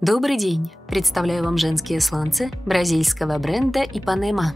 Добрый день! Представляю вам женские сланцы бразильского бренда Ipanema.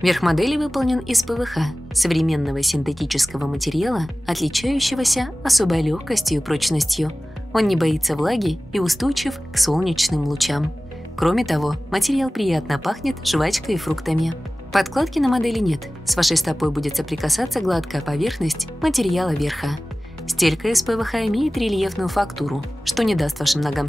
Верх модели выполнен из ПВХ, современного синтетического материала, отличающегося особой легкостью и прочностью. Он не боится влаги и устойчив к солнечным лучам. Кроме того, материал приятно пахнет жвачкой и фруктами. Подкладки на модели нет. С вашей стопой будет соприкасаться гладкая поверхность материала верха. Стелька из ПВХ имеет рельефную фактуру, что не даст вашим ногам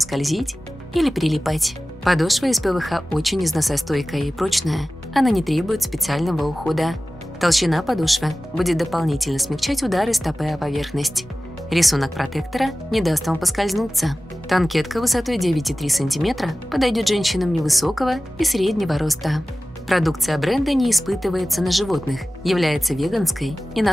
скользить или прилипать. Подошва из ПВХ очень износостойкая и прочная, она не требует специального ухода. Толщина подошвы будет дополнительно смягчать удары стопы о поверхность. Рисунок протектора не даст вам поскользнуться. Танкетка высотой 9,3 см подойдет женщинам невысокого и среднего роста. Продукция бренда не испытывается на животных, является веганской и на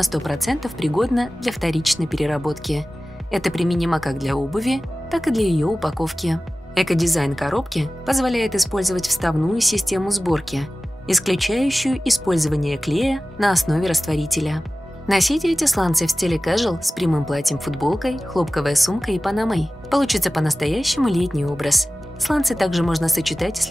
100% пригодна для вторичной переработки. Это применимо как для обуви, так и для ее упаковки. Экодизайн коробки позволяет использовать вставную систему сборки, исключающую использование клея на основе растворителя. Носите эти сланцы в стиле casual с прямым платьем-футболкой, хлопковой сумкой и панамой. Получится по-настоящему летний образ. Сланцы также можно сочетать с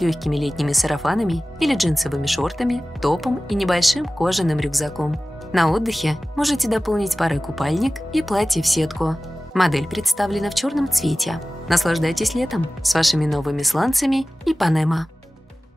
легкими летними сарафанами или джинсовыми шортами, топом и небольшим кожаным рюкзаком. На отдыхе можете дополнить парой купальник и платье в сетку. Модель представлена в черном цвете. Наслаждайтесь летом с вашими новыми сланцами и Панема.